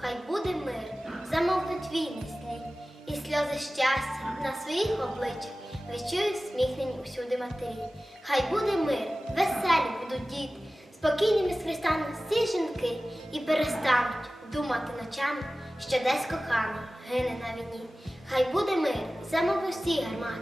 хай буде мир, замовкнуть війни слід, і сльози щастя на своїх обличчях відчують сміхнені усюди матері. Хай буде мир, веселі будуть діти, спокійними скристануть всі жінки і перестануть думати ночами, що десь коханий гине на війні. Хай буде мир, замов усі гармат,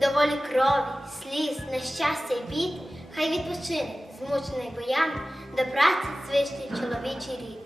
доволі крові, сліз, нещастя й бід, хай відпочине, змучений боями, до праці звичний чоловічий рід.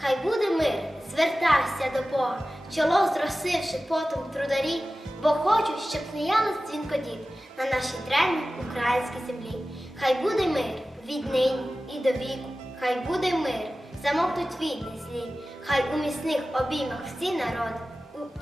Хай буде мир, звертайся до Бога, чоло зросивши потом трударі, бо хочу, щоб сміялись дзвінкодіт на нашій древній українській землі. Хай буде мир віднині і до віку, хай буде мир, замовкнуть війни злі, хай у міцних обіймах всі народи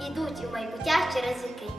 ідуть у майбуття через віки.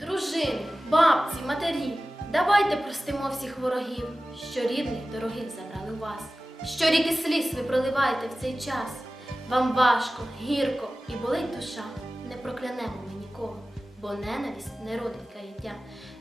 Дружини, бабці, матері, давайте простимо всіх ворогів, що рідних дорогих забрали у вас. Що ріки сліз ви проливаєте в цей час. Вам важко, гірко і болить душа. Не проклянемо ми нікого, бо ненависть не родить каяття.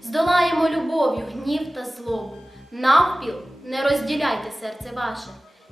Здолаємо любов'ю, гнів та злобу. Навпіл не розділяйте серце ваше,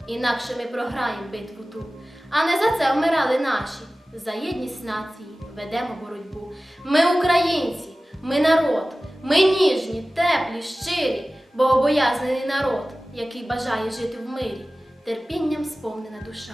інакше ми програємо битву ту. А не за це вмирали наші. За єдність нації ведемо боротьбу. Ми українці, ми народ, ми ніжні, теплі, щирі, бо обоязнений народ, який бажає жити в мирі, терпінням сповнена душа.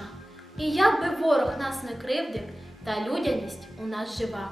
І як би ворог нас не кривдив, та людяність у нас жива.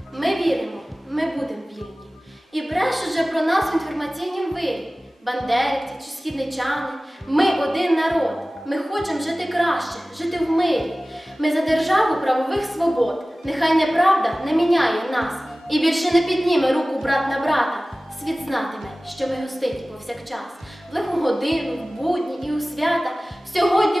Ми віримо, ми будемо вільні. І брешуть же про нас в інформаційнім вирі. Бандерівці чи східничани, ми один народ. Ми хочемо жити краще, жити в мирі. Ми за державу правових свобод. Нехай неправда не міняє нас і більше не підніме руку брат на брата. Світ знатиме, що ми гостить повсякчас, в лиху годину, в будні і у свята. Сьогодні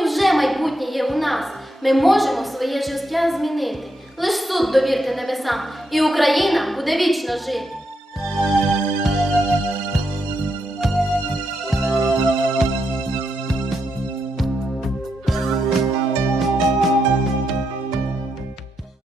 вже майбутнє є у нас. Ми можемо своє життя змінити. Лиш суд довірте небесам, і Україна буде вічно жити.